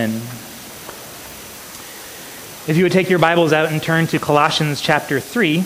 Amen. If you would take your Bibles out and turn to Colossians chapter 3.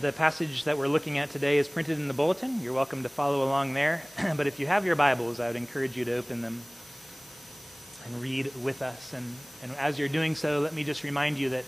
The passage that we're looking at today is printed in the bulletin. You're welcome to follow along there. but if you have your Bibles, I would encourage you to open them and read with us. And, and as you're doing so, let me just remind you that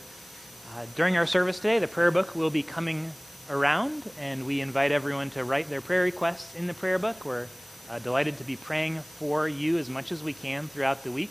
uh, during our service today, the prayer book will be coming around, and we invite everyone to write their prayer requests in the prayer book. We're uh, delighted to be praying for you as much as we can throughout the week.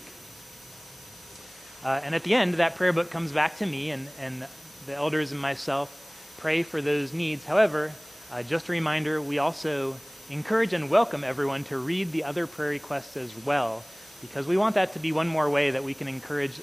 Uh, and at the end, that prayer book comes back to me, and, and the elders and myself pray for those needs. However, uh, just a reminder, we also encourage and welcome everyone to read the other prayer requests as well, because we want that to be one more way that we can encourage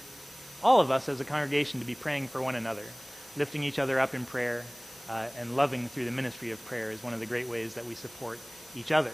all of us as a congregation to be praying for one another, lifting each other up in prayer, uh, and loving through the ministry of prayer is one of the great ways that we support each other.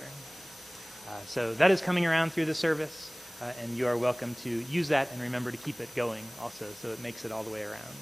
Uh, so that is coming around through the service, uh, and you are welcome to use that and remember to keep it going also, so it makes it all the way around.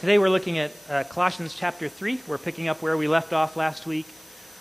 Today we're looking at uh, Colossians chapter 3. We're picking up where we left off last week.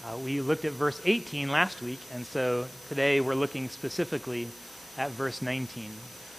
Uh, we looked at verse 18 last week, and so today we're looking specifically at verse 19.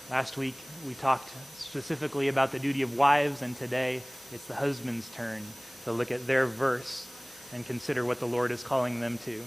Last week we talked specifically about the duty of wives, and today it's the husband's turn to look at their verse and consider what the Lord is calling them to.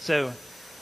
So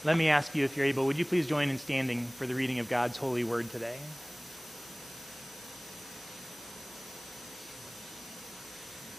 let me ask you, if you're able, would you please join in standing for the reading of God's holy word today?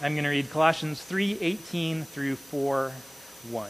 I'm going to read Colossians 3:18 through 4:1.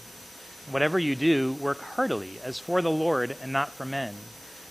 Whatever you do, work heartily, as for the Lord and not for men,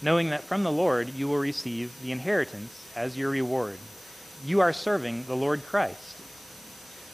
knowing that from the Lord you will receive the inheritance as your reward. You are serving the Lord Christ.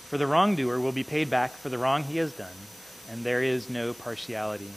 For the wrongdoer will be paid back for the wrong he has done, and there is no partiality.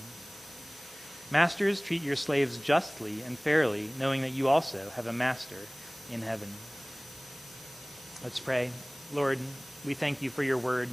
Masters, treat your slaves justly and fairly, knowing that you also have a master in heaven. Let's pray. Lord, we thank you for your word.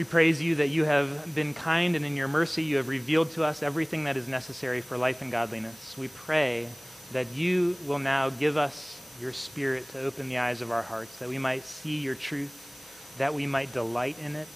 We praise you that you have been kind and in your mercy you have revealed to us everything that is necessary for life and godliness. We pray that you will now give us your spirit to open the eyes of our hearts, that we might see your truth, that we might delight in it,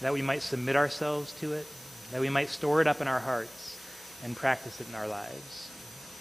that we might submit ourselves to it, that we might store it up in our hearts and practice it in our lives.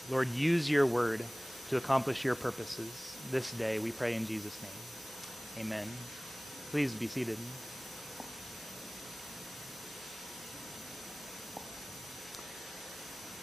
Lord, use your word to accomplish your purposes this day. We pray in Jesus' name. Amen. Please be seated.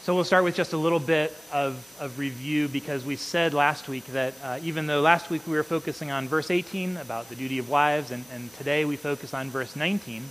So we'll start with just a little bit of, of review because we said last week that uh, even though last week we were focusing on verse 18 about the duty of wives, and, and today we focus on verse 19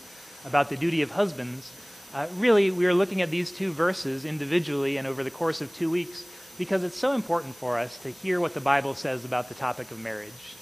about the duty of husbands, uh, really we are looking at these two verses individually and over the course of two weeks because it's so important for us to hear what the Bible says about the topic of marriage.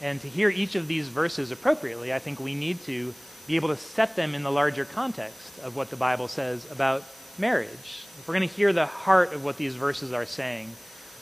And to hear each of these verses appropriately, I think we need to be able to set them in the larger context of what the Bible says about marriage. If we're going to hear the heart of what these verses are saying,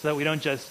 so that we don't just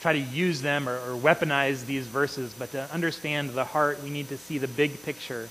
try to use them or, or weaponize these verses, but to understand the heart, we need to see the big picture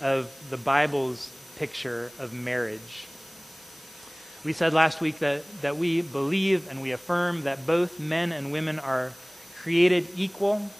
of the Bible's picture of marriage. We said last week that, that we believe and we affirm that both men and women are created equal,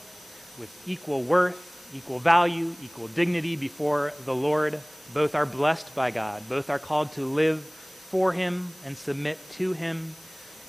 with equal worth, equal value, equal dignity before the Lord. Both are blessed by God. Both are called to live for Him and submit to Him.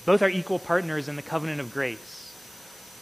Both are equal partners in the covenant of grace.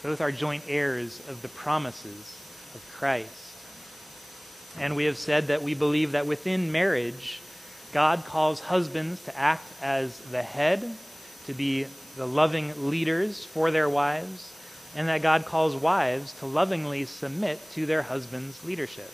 Both are joint heirs of the promises of Christ. And we have said that we believe that within marriage, God calls husbands to act as the head, to be the loving leaders for their wives, and that God calls wives to lovingly submit to their husband's leadership.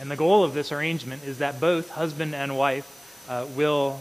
And the goal of this arrangement is that both husband and wife uh, will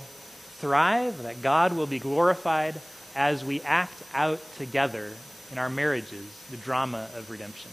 thrive, that God will be glorified as we act out together in our marriages the drama of redemption.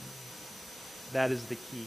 That is the key.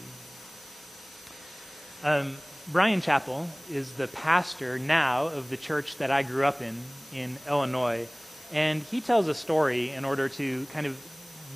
Um, Bryan Chapell is the pastor now of the church that I grew up in, in Illinois. And he tells a story in order to kind of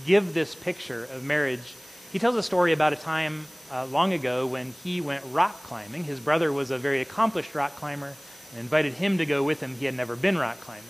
give this picture of marriage. He tells a story about a time uh, long ago when he went rock climbing. His brother was a very accomplished rock climber and invited him to go with him. He had never been rock climbing.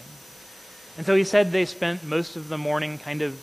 And so he said they spent most of the morning kind of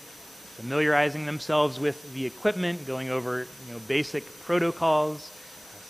familiarizing themselves with the equipment, going over you know, basic protocols,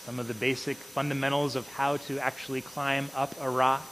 some of the basic fundamentals of how to actually climb up a rock.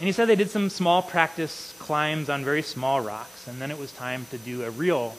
And he said they did some small practice climbs on very small rocks, and then it was time to do a real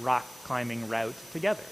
rock climbing route together.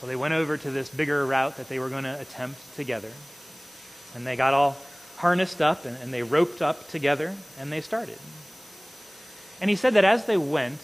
So they went over to this bigger route that they were going to attempt together. And they got all harnessed up and, and, they roped up together and they started. And he said that as they went,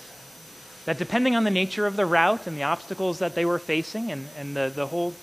that depending on the nature of the route and the obstacles that they were facing and, and the, the whole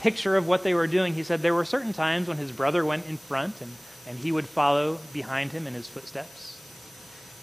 picture of what they were doing, he said there were certain times when his brother went in front and, and he would follow behind him in his footsteps.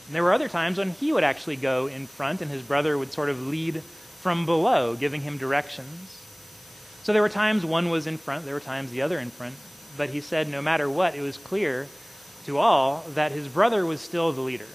And there were other times when he would actually go in front and his brother would sort of lead from below, giving him directions. So there were times one was in front, there were times the other in front, but he said no matter what, it was clear to all that his brother was still the leader.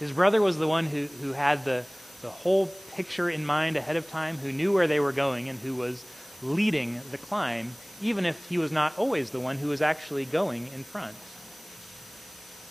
His brother was the one who, who had the, the whole picture in mind ahead of time, who knew where they were going, and who was leading the climb, even if he was not always the one who was actually going in front.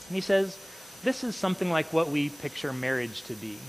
And he says, This is something like what we picture marriage to be.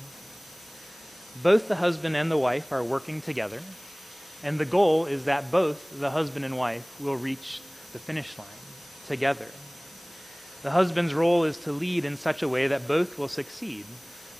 Both the husband and the wife are working together, and the goal is that both the husband and wife will reach the finish line together. The husband's role is to lead in such a way that both will succeed.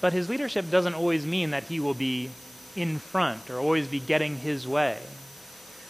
But his leadership doesn't always mean that he will be in front or always be getting his way.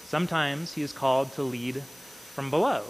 Sometimes he is called to lead from below.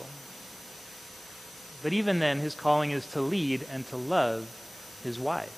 But even then, his calling is to lead and to love his wife.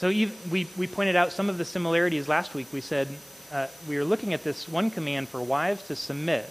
So we, we pointed out some of the similarities last week. We said uh, we were looking at this one command for wives to submit.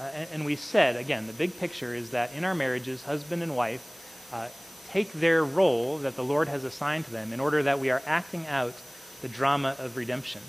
Uh, and, and, we said, again, the big picture is that in our marriages, husband and wife uh, take their role that the Lord has assigned to them in order that we are acting out the drama of redemption.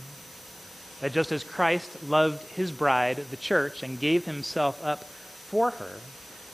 That just as Christ loved his bride, the church, and gave himself up for her,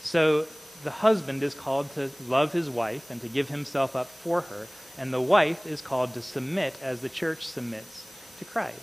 so the husband is called to love his wife and to give himself up for her, and the wife is called to submit as the church submits to Christ.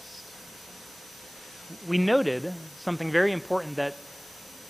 We noted something very important that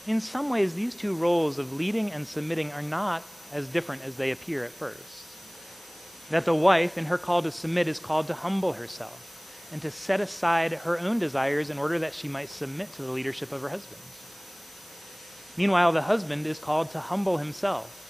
in some ways these two roles of leading and submitting are not as different as they appear at first. That the wife, in her call to submit, is called to humble herself and to set aside her own desires in order that she might submit to the leadership of her husband. Meanwhile, the husband is called to humble himself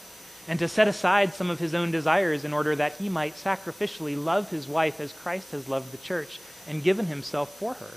and to set aside some of his own desires in order that he might sacrificially love his wife as Christ has loved the church and given himself for her.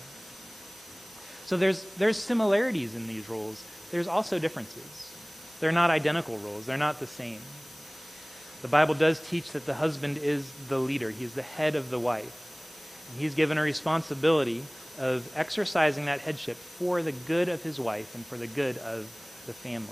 So there's, there's similarities in these roles. There's also differences. They're not identical roles, they're not the same. The Bible does teach that the husband is the leader, he's the head of the wife. And He's given a responsibility of exercising that headship for the good of his wife and for the good of the family.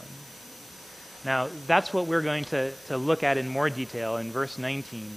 Now, that's what we're going to, to look at in more detail in verse 19.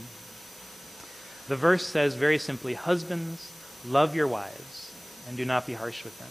The verse says very simply Husbands, love your wives and do not be harsh with them.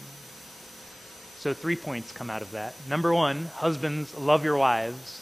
So, three points come out of that. Number one, husbands, love your wives.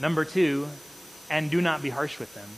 Number two, and do not be harsh with them.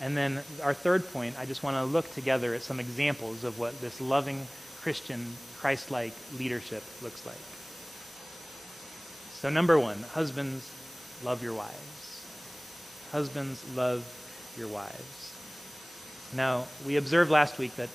And then our third point, I just want to look together at some examples of what this loving Christian, Christ like leadership looks like. So, number one, husbands, love your wives. Husbands, love your wives. Now, we observed last week that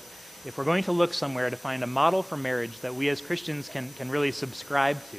if we're going to look somewhere to find a model for marriage that we as Christians can, can really subscribe to,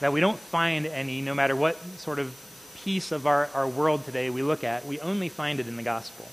that we don't find any, no matter what sort of piece of our, our world today we look at, we only find it in the gospel.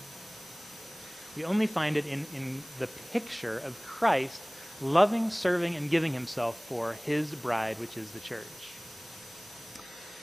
We only find it in, in the picture of Christ loving, serving, and giving himself for his bride, which is the church.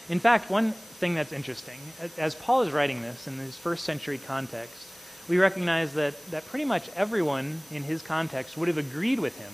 In fact, one thing that's interesting, as Paul is writing this in his first century context, we recognize that, that pretty much everyone in his context would have agreed with him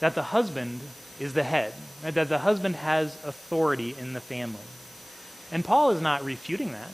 that the husband is the head, that the husband has authority in the family. And Paul is not refuting that.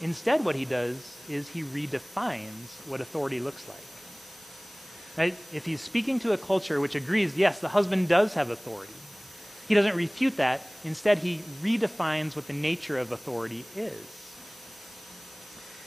Instead, what he does is he redefines what authority looks like. Right? If he's speaking to a culture which agrees, yes, the husband does have authority, he doesn't refute that. Instead, he redefines what the nature of authority is.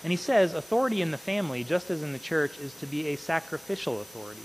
And he says authority in the family, just as in the church, is to be a sacrificial authority,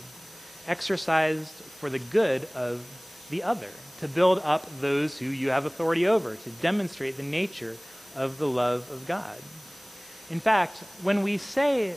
exercised for the good of the other, to build up those who you have authority over, to demonstrate the nature of the love of God. In fact, when we say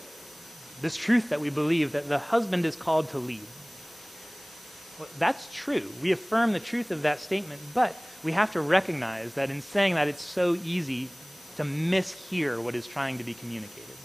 this truth that we believe that the husband is called to lead, well, that's true. We affirm the truth of that statement, but we have to recognize that in saying that, it's so easy to mishear what is trying to be communicated.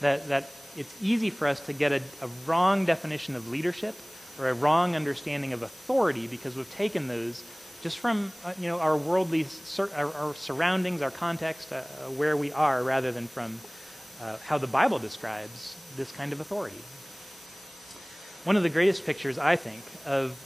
That, that it's easy for us to get a, a wrong definition of leadership or a wrong understanding of authority because we've taken those just from uh, you know our worldly sur- our, our, surroundings, our context, uh, where we are, rather than from uh, how the Bible describes this kind of authority. One of the greatest pictures, I think, of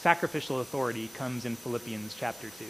sacrificial authority comes in Philippians chapter 2.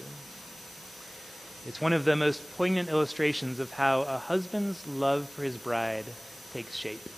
It's one of the most poignant illustrations of how a husband's love for his bride takes shape.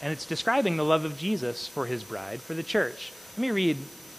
And it's describing the love of Jesus for his bride, for the church. Let me read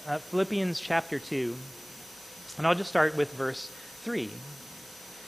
uh, Philippians chapter 2, and I'll just start with verse 3.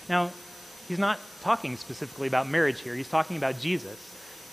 Now, he's not talking specifically about marriage here, he's talking about Jesus.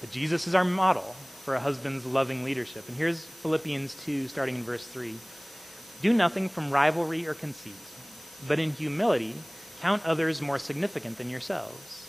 But Jesus is our model for a husband's loving leadership. And here's Philippians 2, starting in verse 3. Do nothing from rivalry or conceit, but in humility count others more significant than yourselves.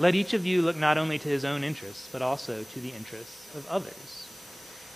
Let each of you look not only to his own interests, but also to the interests of others.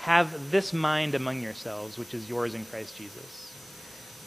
Have this mind among yourselves, which is yours in Christ Jesus,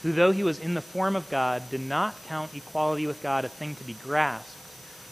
who, though he was in the form of God, did not count equality with God a thing to be grasped,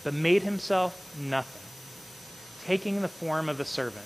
but made himself nothing, taking the form of a servant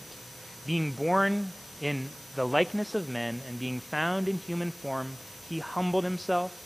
being born in the likeness of men and being found in human form, he humbled himself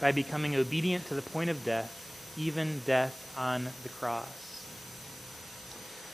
by becoming obedient to the point of death, even death on the cross.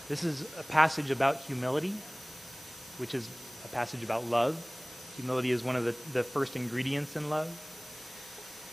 This is a passage about humility, which is a passage about love. Humility is one of the, the first ingredients in love.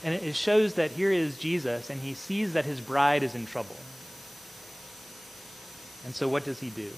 And it shows that here is Jesus, and he sees that his bride is in trouble. And so, what does he do?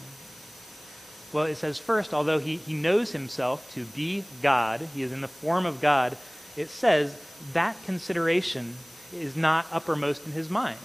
Well, it says first, although he, he knows himself to be God, he is in the form of God, it says that consideration is not uppermost in his mind.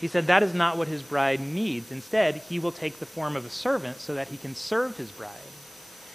He said that is not what his bride needs. Instead, he will take the form of a servant so that he can serve his bride.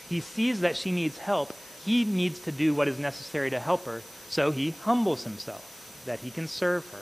He sees that she needs help. He needs to do what is necessary to help her, so he humbles himself that he can serve her.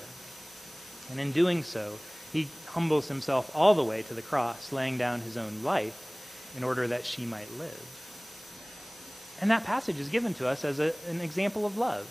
And in doing so, he humbles himself all the way to the cross, laying down his own life in order that she might live. And that passage is given to us as a, an example of love,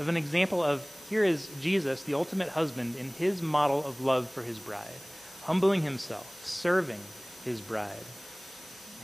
of an example of here is Jesus, the ultimate husband, in his model of love for his bride, humbling himself, serving his bride.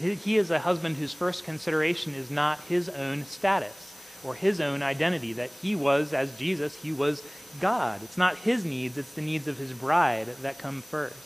He, he is a husband whose first consideration is not his own status or his own identity, that he was, as Jesus, he was God. It's not his needs, it's the needs of his bride that come first.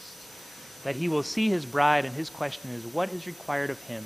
That he will see his bride, and his question is what is required of him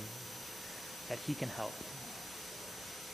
that he can help,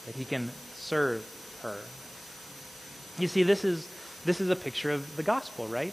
that he can serve her. You see, this is, this is a picture of the gospel, right?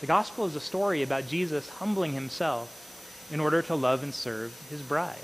The gospel is a story about Jesus humbling himself in order to love and serve his bride.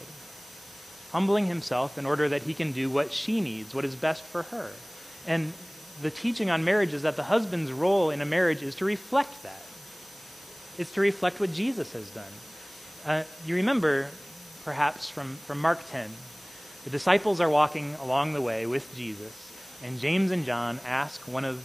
Humbling himself in order that he can do what she needs, what is best for her. And the teaching on marriage is that the husband's role in a marriage is to reflect that. It's to reflect what Jesus has done. Uh, you remember, perhaps, from, from Mark 10, the disciples are walking along the way with Jesus, and James and John ask one of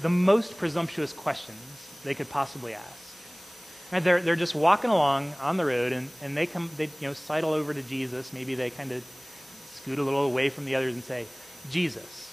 the most presumptuous questions they could possibly ask. Right, they're, they're just walking along on the road, and, and they come, they you know, sidle over to Jesus. Maybe they kind of scoot a little away from the others and say, Jesus,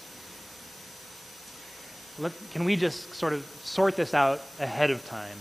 let, can we just sort of sort this out ahead of time?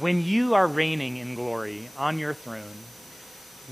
When you are reigning in glory on your throne,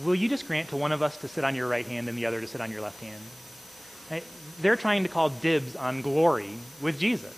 will you just grant to one of us to sit on your right hand and the other to sit on your left hand? They're trying to call dibs on glory with Jesus.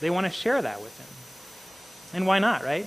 They want to share that with him. And why not, right?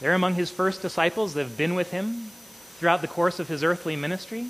They're among his first disciples. They've been with him throughout the course of his earthly ministry.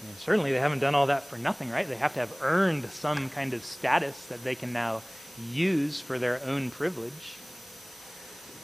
I mean, certainly, they haven't done all that for nothing, right? They have to have earned some kind of status that they can now use for their own privilege.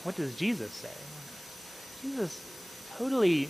What does Jesus say? Jesus totally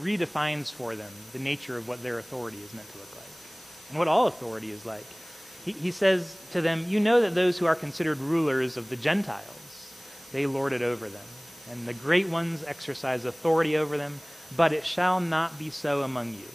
redefines for them the nature of what their authority is meant to look like and what all authority is like. He, he says to them, You know that those who are considered rulers of the Gentiles, they lord it over them, and the great ones exercise authority over them, but it shall not be so among you.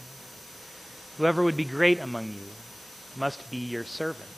Whoever would be great among you must be your servant,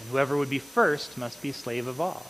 and whoever would be first must be slave of all.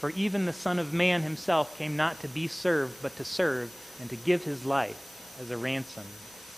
For even the Son of Man himself came not to be served, but to serve, and to give his life as a ransom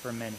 for many.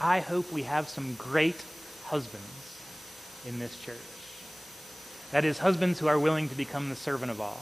I hope we have some great husbands in this church. That is, husbands who are willing to become the servant of all.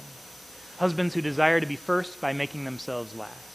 Husbands who desire to be first by making themselves last.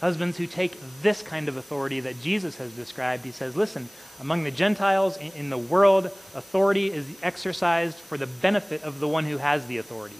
Husbands who take this kind of authority that Jesus has described. He says, listen, among the Gentiles in the world, authority is exercised for the benefit of the one who has the authority.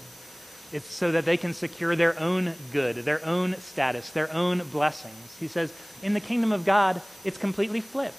It's so that they can secure their own good, their own status, their own blessings. He says, in the kingdom of God, it's completely flipped.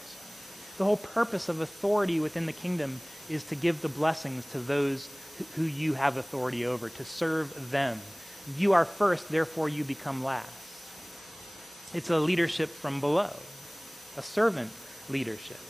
The whole purpose of authority within the kingdom is to give the blessings to those who you have authority over, to serve them. You are first, therefore you become last. It's a leadership from below, a servant leadership.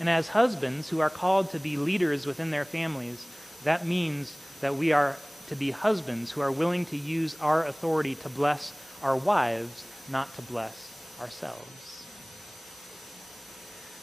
And as husbands who are called to be leaders within their families, that means that we are to be husbands who are willing to use our authority to bless our wives, not to bless ourselves.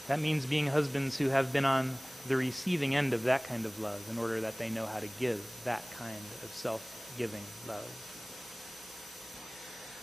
That means being husbands who have been on the receiving end of that kind of love in order that they know how to give that kind of self giving love.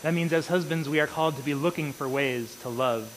That means as husbands, we are called to be looking for ways to love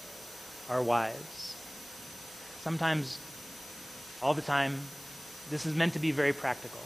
our wives. Sometimes, all the time, this is meant to be very practical.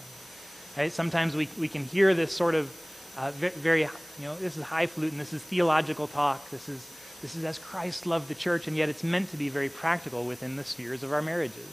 Right? Sometimes we, we can hear this sort of uh, very, you know, this is highfalutin, this is theological talk, this is, this is as Christ loved the church, and yet it's meant to be very practical within the spheres of our marriages.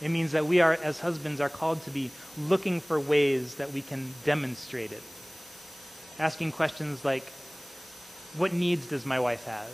It means that we are, as husbands, are called to be looking for ways that we can demonstrate it. Asking questions like, what needs does my wife have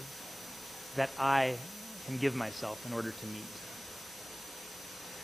that I can give myself in order to meet?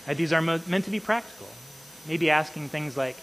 Right, these are mo- meant to be practical. Maybe asking things like,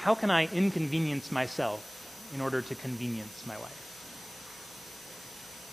how can I inconvenience myself in order to convenience my wife?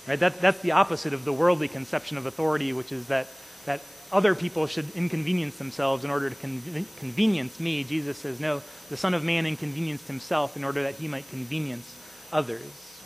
Right? That, that's the opposite of the worldly conception of authority, which is that, that other people should inconvenience themselves in order to con- convenience me. Jesus says, no, the Son of Man inconvenienced himself in order that he might convenience others.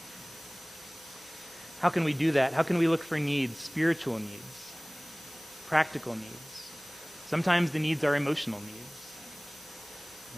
How can we do that? How can we look for needs, spiritual needs, practical needs? Sometimes the needs are emotional needs.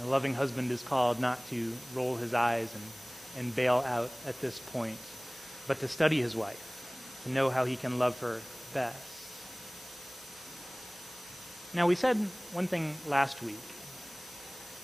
A loving husband is called not to roll his eyes and, and bail out at this point, but to study his wife, to know how he can love her best. Now, we said one thing last week.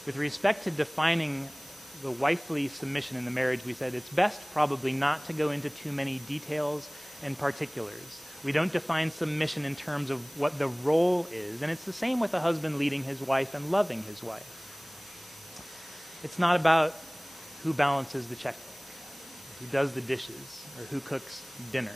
With respect to defining the wifely submission in the marriage, we said it's best probably not to go into too many details and particulars. We don't define submission in terms of what the role is. And it's the same with a husband leading his wife and loving his wife. It's not about who balances the checkbook, who does the dishes, or who cooks dinner.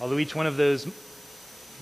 Although each one of those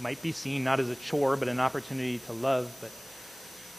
might be seen not as a chore, but an opportunity to love. But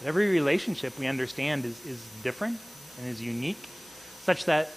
every relationship we understand is, is different and is unique, such that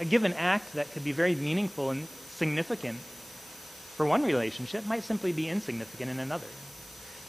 a given act that could be very meaningful and significant for one relationship might simply be insignificant in another.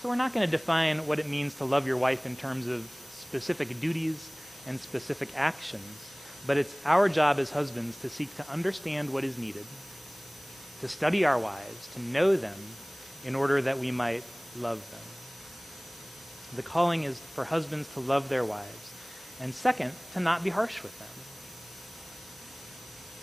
So we're not going to define what it means to love your wife in terms of specific duties and specific actions, but it's our job as husbands to seek to understand what is needed, to study our wives, to know them, in order that we might love them. The calling is for husbands to love their wives, and second, to not be harsh with them.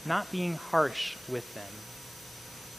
Not being harsh with them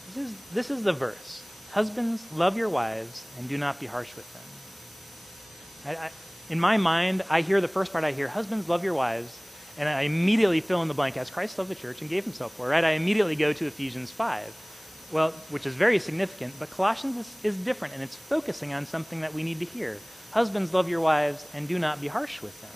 this is, this is the verse. Husbands, love your wives and do not be harsh with them. I, I, in my mind, I hear the first part I hear, husbands, love your wives, and I immediately fill in the blank as Christ loved the church and gave himself for, right? I immediately go to Ephesians 5. Well, which is very significant, but Colossians is, is different, and it's focusing on something that we need to hear. Husbands, love your wives and do not be harsh with them.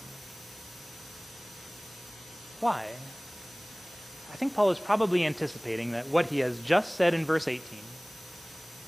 Why? I think Paul is probably anticipating that what he has just said in verse 18,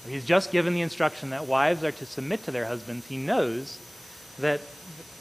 where he's just given the instruction that wives are to submit to their husbands, he knows that,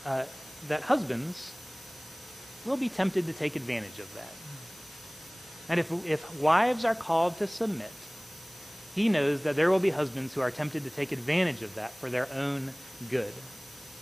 uh, that husbands will be tempted to take advantage of that. And if, if wives are called to submit, he knows that there will be husbands who are tempted to take advantage of that for their own good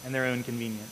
and their own convenience.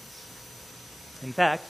In fact,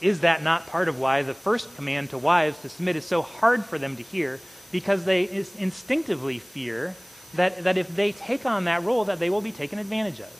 is that not part of why the first command to wives to submit is so hard for them to hear? Because they instinctively fear that, that if they take on that role, that they will be taken advantage of,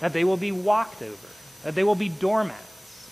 that they will be walked over, that they will be doormats.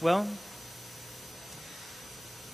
Well,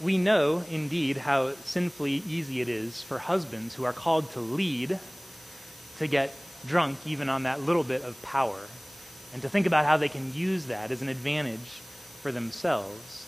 we know indeed how sinfully easy it is for husbands who are called to lead to get drunk even on that little bit of power and to think about how they can use that as an advantage for themselves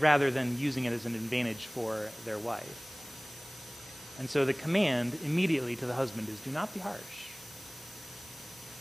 rather than using it as an advantage for their wife. And so the command immediately to the husband is do not be harsh.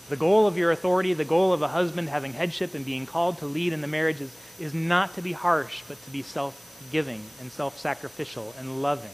The goal of your authority, the goal of a husband having headship and being called to lead in the marriage is, is not to be harsh, but to be self giving and self sacrificial and loving.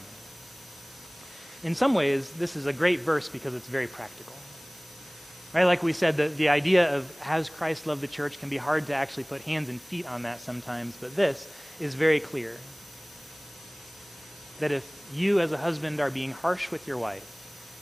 In some ways, this is a great verse because it's very practical. Right? Like we said, the, the idea of has Christ loved the church can be hard to actually put hands and feet on that sometimes, but this is very clear. That if you as a husband are being harsh with your wife,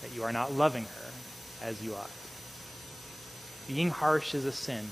that you are not loving her as you ought. Being harsh is a sin.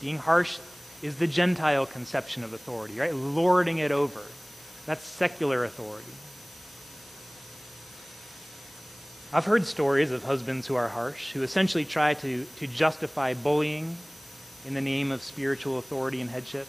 Being harsh is the Gentile conception of authority, right? Lording it over. That's secular authority. I've heard stories of husbands who are harsh, who essentially try to, to justify bullying in the name of spiritual authority and headship.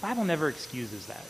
The Bible never excuses that.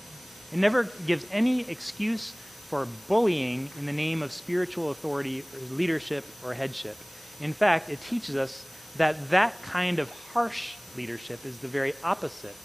It never gives any excuse for bullying in the name of spiritual authority or leadership or headship. In fact, it teaches us that that kind of harsh leadership is the very opposite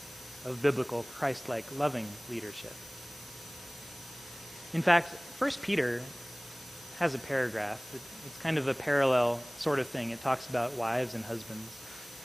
of biblical Christ-like loving leadership. In fact, 1 Peter has a paragraph. It's kind of a parallel sort of thing. It talks about wives and husbands.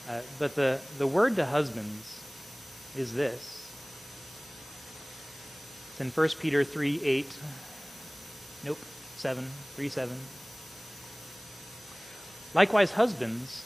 Uh, but the, the word to husbands is this. It's in 1 Peter 3 8. Nope, 7, 3 7. Likewise, husbands,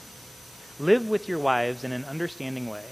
live with your wives in an understanding way,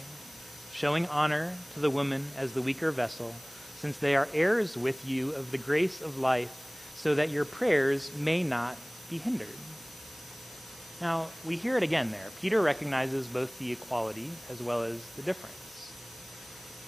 showing honor to the woman as the weaker vessel, since they are heirs with you of the grace of life so that your prayers may not be hindered. Now, we hear it again there. Peter recognizes both the equality as well as the difference.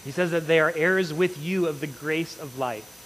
He says that they are heirs with you of the grace of life,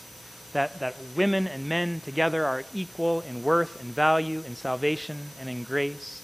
that, that women and men together are equal in worth and value, in salvation and in grace.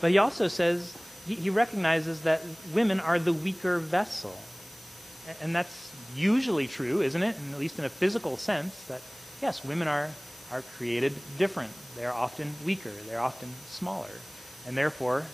But he also says, he, he recognizes that women are the weaker vessel. And that's usually true, isn't it? And at least in a physical sense, that yes, women are, are created different. They are often weaker, they're often smaller. And therefore,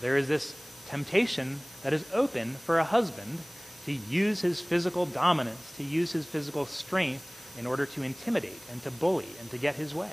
there is this temptation that is open for a husband to use his physical dominance, to use his physical strength in order to intimidate and to bully and to get his way.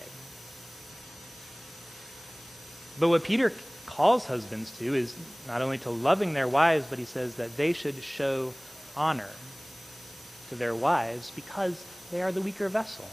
But what Peter calls husbands to is not only to loving their wives, but he says that they should show honor to their wives because they are the weaker vessel.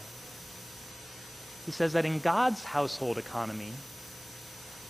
He says that in God's household economy,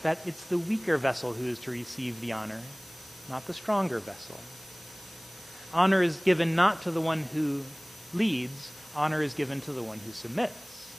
that it's the weaker vessel who is to receive the honor, not the stronger vessel. Honor is given not to the one who leads, honor is given to the one who submits.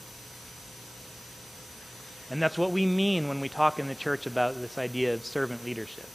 And that's what we mean when we talk in the church about this idea of servant leadership.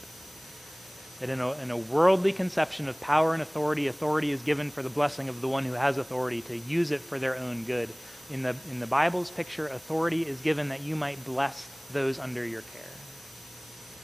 That in a, in a worldly conception of power and authority, authority is given for the blessing of the one who has authority to use it for their own good in the, in the Bible's picture, authority is given that you might bless those under your care,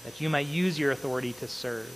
that you might use your authority to serve.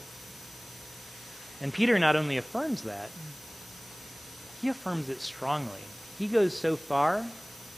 And Peter not only affirms that, he affirms it strongly. He goes so far,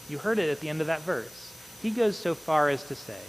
you heard it at the end of that verse, he goes so far as to say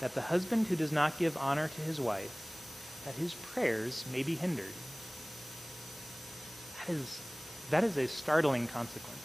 that the husband who does not give honor to his wife, that his prayers may be hindered. That is, that is a startling consequence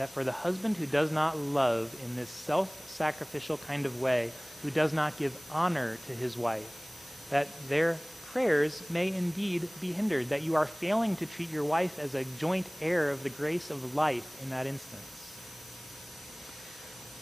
that for the husband who does not love in this self sacrificial kind of way, who does not give honor to his wife, that their prayers may indeed be hindered, that you are failing to treat your wife as a joint heir of the grace of life in that instance.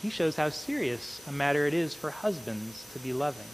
He shows how serious a matter it is for husbands to be loving.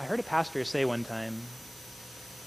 I heard a pastor say one time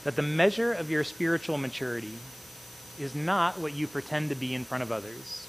that the measure of your spiritual maturity is not what you pretend to be in front of others.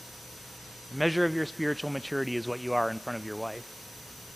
The measure of your spiritual maturity is what you are in front of your wife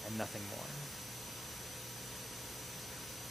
and nothing more.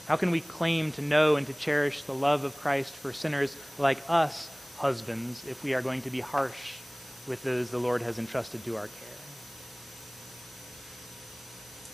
How can we claim to know and to cherish the love of Christ for sinners like us, husbands, if we are going to be harsh with those the Lord has entrusted to our care?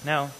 Now,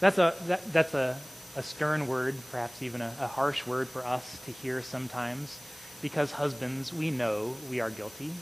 that's a, that, that's a, a stern word, perhaps even a, a harsh word for us to hear sometimes, because husbands, we know we are guilty.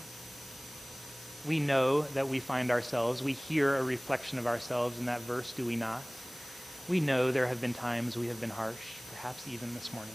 We know that we find ourselves, we hear a reflection of ourselves in that verse, do we not? We know there have been times we have been harsh, perhaps even this morning.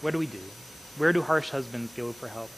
What do we do? Where do harsh husbands go for help?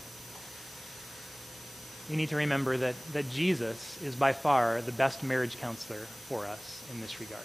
We need to remember that, that Jesus is by far the best marriage counselor for us in this regard.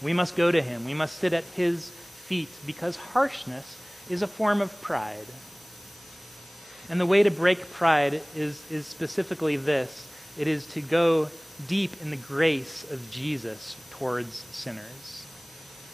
We must go to him. We must sit at his feet because harshness is a form of pride. And the way to break pride is, is specifically this it is to go deep in the grace of Jesus towards sinners.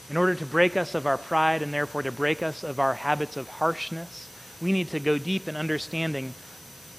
In order to break us of our pride and therefore to break us of our habits of harshness, we need to go deep in understanding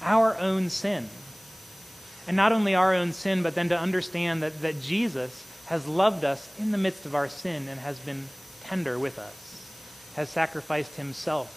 our own sin. And not only our own sin, but then to understand that, that Jesus has loved us in the midst of our sin and has been tender with us, has sacrificed himself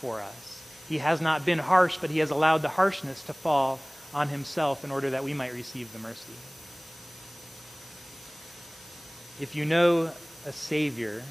for us. He has not been harsh, but he has allowed the harshness to fall on himself in order that we might receive the mercy. If you know a Savior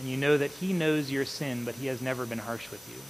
and you know that he knows your sin, but he has never been harsh with you,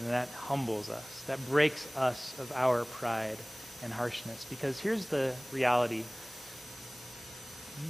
and that humbles us, that breaks us of our pride and harshness. Because here's the reality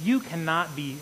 you cannot be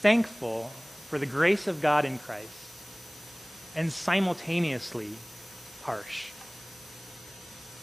thankful for the grace of God in Christ and simultaneously harsh.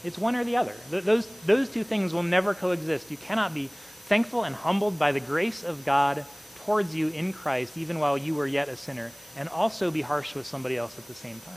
It's one or the other. Th- those, those two things will never coexist. You cannot be thankful and humbled by the grace of God towards you in Christ, even while you were yet a sinner, and also be harsh with somebody else at the same time.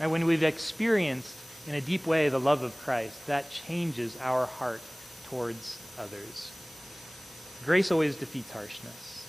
And when we've experienced in a deep way the love of Christ, that changes our heart towards others. Grace always defeats harshness.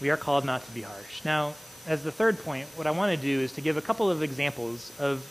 We are called not to be harsh. Now, as the third point, what I want to do is to give a couple of examples of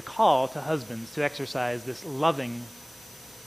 the call to husbands to exercise this loving,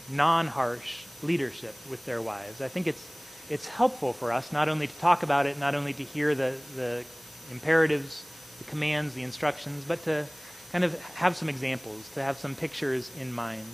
non harsh leadership with their wives. I think it's, it's helpful for us not only to talk about it, not only to hear the, the imperatives, the commands, the instructions, but to kind of have some examples, to have some pictures in mind.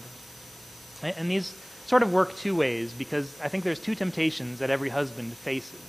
And, and these sort of work two ways because I think there's two temptations that every husband faces.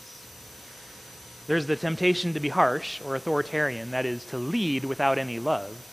There's the temptation to be harsh or authoritarian, that is, to lead without any love.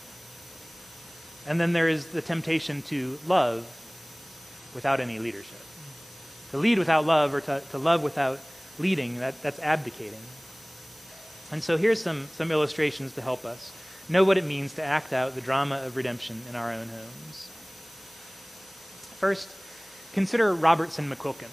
And then there is the temptation to love without any leadership. To lead without love or to, to love without leading, that, that's abdicating. And so here's some, some illustrations to help us know what it means to act out the drama of redemption in our own homes. First, consider Robertson McQuilkin.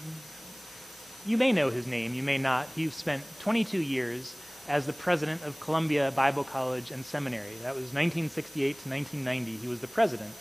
You may know his name, you may not. He spent 22 years as the president of Columbia Bible College and Seminary. That was 1968 to 1990. He was the president.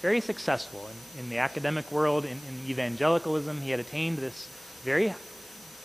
Very successful in, in the academic world, in, in evangelicalism. He had attained this very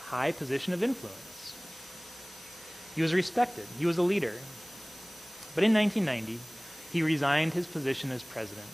high position of influence. He was respected, he was a leader. But in 1990, he resigned his position as president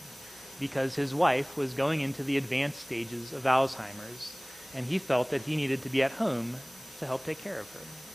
because his wife was going into the advanced stages of Alzheimer's, and he felt that he needed to be at home to help take care of her.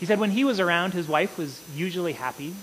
He said when he was around, his wife was usually happy,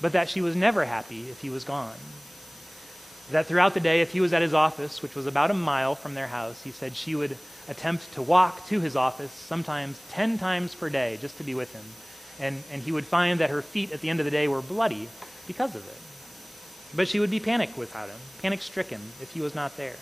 but that she was never happy if he was gone. That throughout the day, if he was at his office, which was about a mile from their house, he said she would attempt to walk to his office sometimes 10 times per day just to be with him. And, and he would find that her feet at the end of the day were bloody because of it. But she would be panicked without him, panic stricken if he was not there.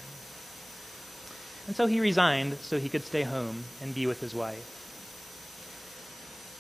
And so he resigned so he could stay home and be with his wife.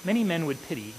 Many men would pity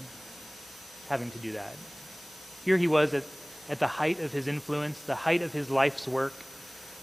having to do that. Here he was at, at the height of his influence, the height of his life's work,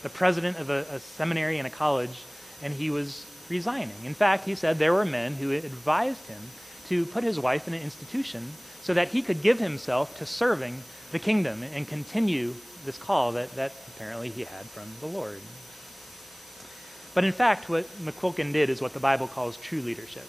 the president of a, a seminary and a college, and he was resigning. In fact, he said there were men who advised him to put his wife in an institution so that he could give himself to serving the kingdom and continue this call that, that apparently he had from the Lord. But in fact, what McQuilkin did is what the Bible calls true leadership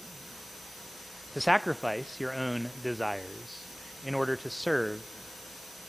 to sacrifice your own desires in order to serve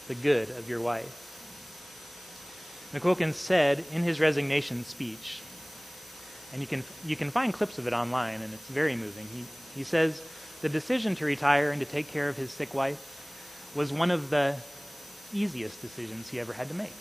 the good of your wife. McQuilkin said in his resignation speech, and you can, you can find clips of it online, and it's very moving. He, he says, The decision to retire and to take care of his sick wife was one of the easiest decisions he ever had to make.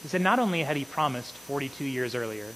He said, Not only had he promised 42 years earlier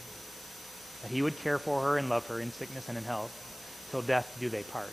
that he would care for her and love her in sickness and in health, till death do they part.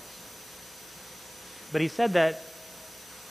But he said that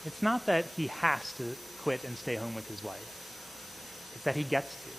it's not that he has to quit and stay home with his wife. It's that he gets to.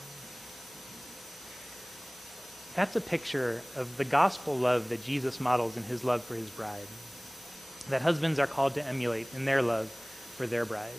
That's a picture of the gospel love that Jesus models in his love for his bride, that husbands are called to emulate in their love for their brides.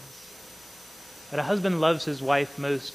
That a husband loves his wife most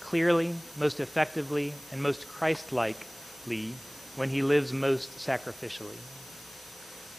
clearly, most effectively, and most Christ likely when he lives most sacrificially.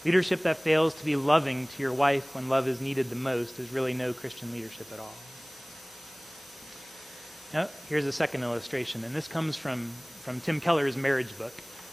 Leadership that fails to be loving to your wife when love is needed the most is really no Christian leadership at all. Now, here's a second illustration, and this comes from, from Tim Keller's marriage book.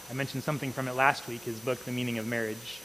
I mentioned something from it last week, his book, The Meaning of Marriage.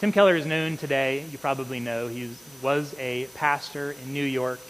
Tim Keller is known today, you probably know, he was a pastor in New York.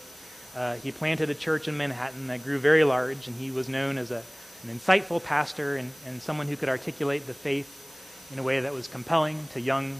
Uh, he planted a church in Manhattan that grew very large, and he was known as a, an insightful pastor and, and someone who could articulate the faith in a way that was compelling to young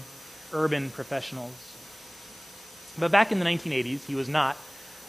urban professionals. But back in the 1980s, he was not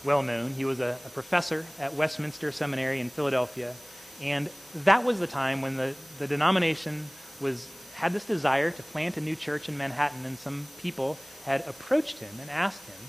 well known. He was a, a, professor at Westminster Seminary in Philadelphia. And that was the time when the, the denomination was, had this desire to plant a new church in Manhattan, and some people had approached him and asked him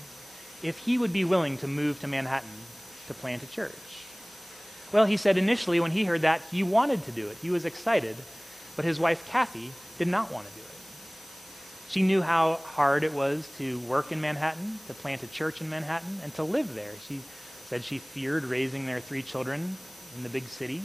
if he would be willing to move to Manhattan to plant a church. Well, he said initially when he heard that, he wanted to do it. He was excited. But his wife, Kathy, did not want to do it. She knew how hard it was to work in Manhattan, to plant a church in Manhattan, and to live there. She said she feared raising their three children in the big city.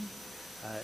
Uh,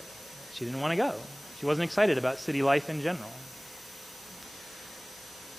she didn't want to go. She wasn't excited about city life in general.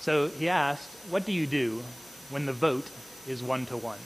So he asked, What do you do when the vote is one to one?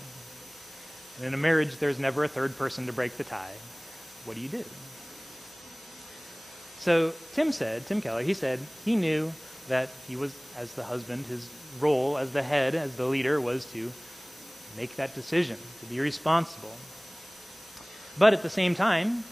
And in a marriage, there's never a third person to break the tie. What do you do? So Tim said, Tim Keller, he said he knew that he was, as the husband, his role as the head, as the leader, was to make that decision, to be responsible. But at the same time,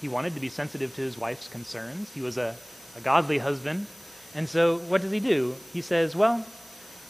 he wanted to be sensitive to his wife's concerns. He was a, a godly husband. And so what does he do? He says, Well,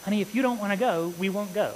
honey, if you don't want to go, we won't go.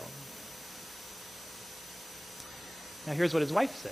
Now, here's what his wife said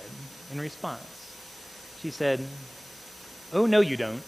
in response. She said, Oh, no, you don't.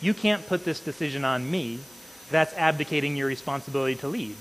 You can't put this decision on me that's abdicating your responsibility to lead.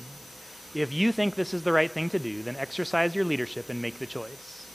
If you think this is the right thing to do, then exercise your leadership and make the choice.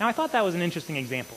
Now, I thought that was an interesting example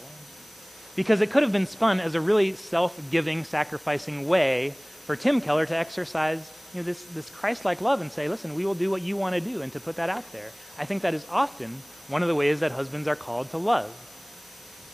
because it could have been spun as a really self giving, sacrificing way for Tim Keller to exercise you know, this, this Christ like love and say, listen, we will do what you want to do, and to put that out there. I think that is often one of the ways that husbands are called to love,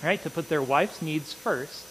right? To put their wife's needs first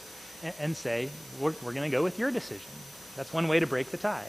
and, and say, we're, we're going to go with your decision. That's one way to break the tie.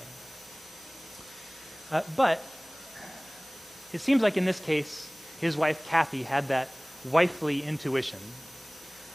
Uh, but it seems like in this case, his wife Kathy had that wifely intuition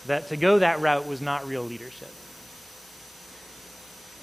that to go that route was not real leadership.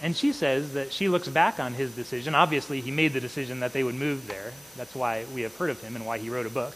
And she says that she looks back on his decision. Obviously, he made the decision that they would move there. That's why we have heard of him and why he wrote a book.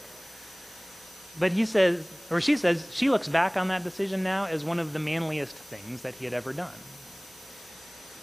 But he says, or she says, she looks back on that decision now as one of the manliest things that he had ever done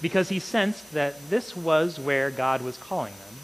because he sensed that this was where God was calling them.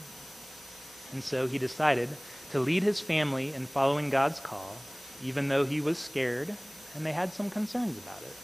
And so he decided to lead his family in following God's call, even though he was scared and they had some concerns about it.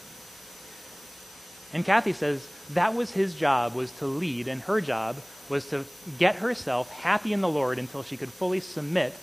And Kathy says that was his job was to lead and her job was to get herself happy in the Lord until she could fully submit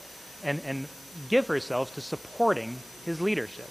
and, and give herself to supporting his leadership.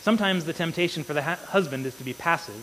Sometimes the temptation for the ha- husband is to be passive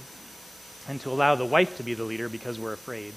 and to allow the wife to be the leader because we're afraid.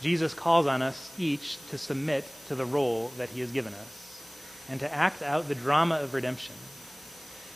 Jesus calls on us each to submit to the role that he has given us and to act out the drama of redemption.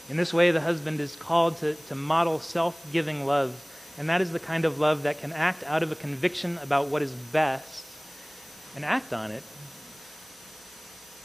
In this way, the husband is called to, to model self giving love, and that is the kind of love that can act out of a conviction about what is best and act on it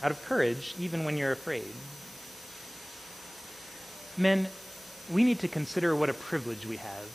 out of courage, even when you're afraid. Men, we need to consider what a privilege we have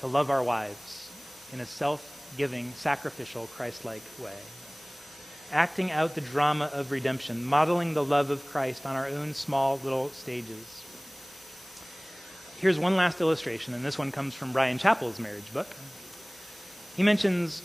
to love our wives in a self giving, sacrificial, Christ like way. Acting out the drama of redemption, modeling the love of Christ on our own small little stages. Here's one last illustration, and this one comes from Bryan Chapell's marriage book. He mentions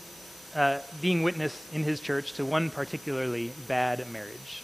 uh, being witness in his church to one particularly bad marriage.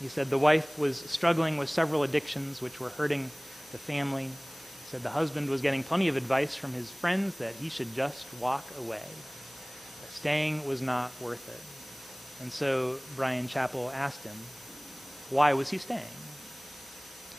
He said the wife was struggling with several addictions which were hurting the family. He said the husband was getting plenty of advice from his friends that he should just walk away. Staying was not worth it. And so Bryan Chapell asked him, why was he staying?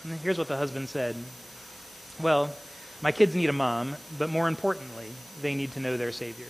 And here's what the husband said Well, my kids need a mom, but more importantly, they need to know their Savior.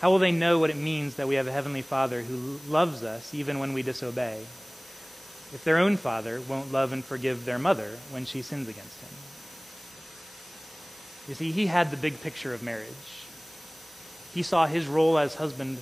How will they know what it means that we have a Heavenly Father who loves us even when we disobey, if their own father won't love and forgive their mother when she sins against him? You see, he had the big picture of marriage. He saw his role as husband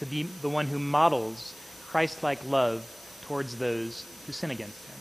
to be the one who models Christ like love towards those who sin against him.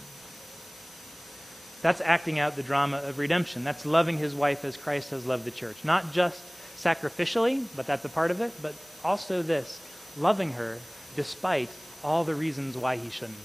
That's acting out the drama of redemption. That's loving his wife as Christ has loved the church. Not just sacrificially, but that's a part of it, but also this loving her despite all the reasons why he shouldn't.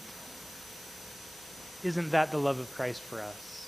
Isn't that the love of Christ for us?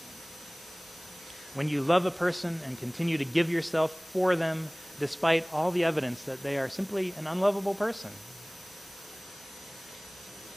When you love a person and continue to give yourself for them despite all the evidence that they are simply an unlovable person.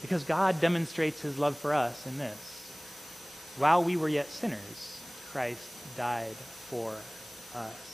Because God demonstrates his love for us in this. While we were yet sinners, Christ died for us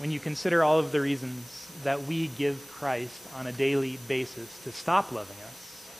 when you consider all of the reasons that we give Christ on a daily basis to stop loving us,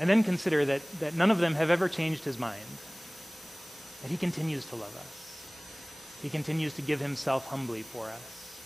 and then consider that, that none of them have ever changed his mind, that he continues to love us. He continues to give himself humbly for us,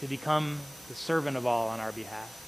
to become the servant of all on our behalf.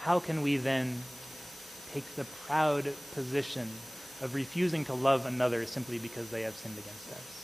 How can we then take the proud position of refusing to love another simply because they have sinned against us?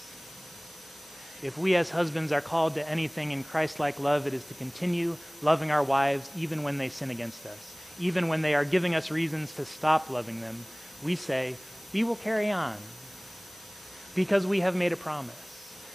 If we as husbands are called to anything in Christ like love, it is to continue loving our wives even when they sin against us. Even when they are giving us reasons to stop loving them, we say, We will carry on because we have made a promise.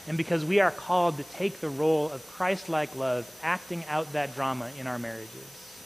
And because we are called to take the role of Christ like love, acting out that drama in our marriages.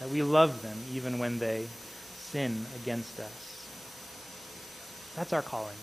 That we love them even when they sin against us. That's our calling.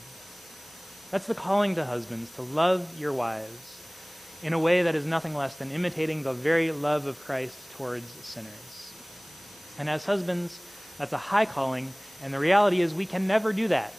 That's the calling to husbands, to love your wives in a way that is nothing less than imitating the very love of Christ towards sinners. And as husbands, that's a high calling, and the reality is we can never do that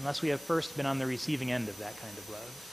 unless we have first been on the receiving end of that kind of love.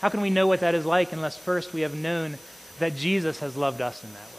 How can we know what that is like unless first we have known that Jesus has loved us in that way?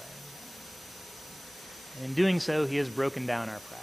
And in doing so, he has broken down our pride.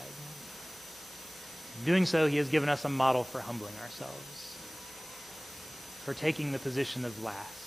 In doing so, he has given us a model for humbling ourselves, for taking the position of last,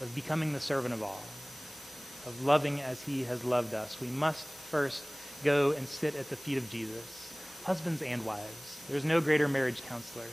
of becoming the servant of all, of loving as he has loved us. We must first go and sit at the feet of Jesus, husbands and wives. There's no greater marriage counselor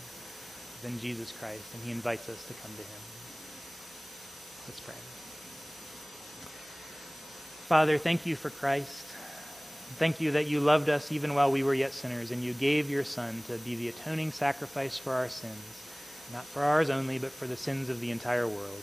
than Jesus Christ, and he invites us to come to him. Let's pray. Father, thank you for Christ. Thank you that you loved us even while we were yet sinners, and you gave your Son to be the atoning sacrifice for our sins, not for ours only, but for the sins of the entire world.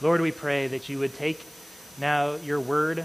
Lord, we pray that you would take now your word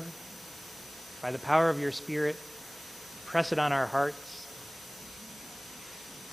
by the power of your Spirit, press it on our hearts,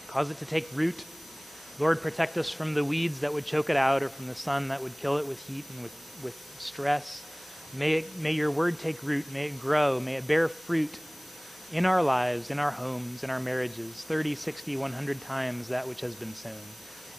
cause it to take root. Lord, protect us from the weeds that would choke it out or from the sun that would kill it with heat and with, with stress. May, it, may your word take root. May it grow. May it bear fruit in our lives, in our homes, in our marriages, 30, 60, 100 times that which has been sown,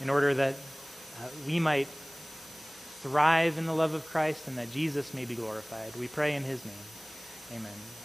in order that uh, we might thrive in the love of Christ and that Jesus may be glorified. We pray in his name. Amen.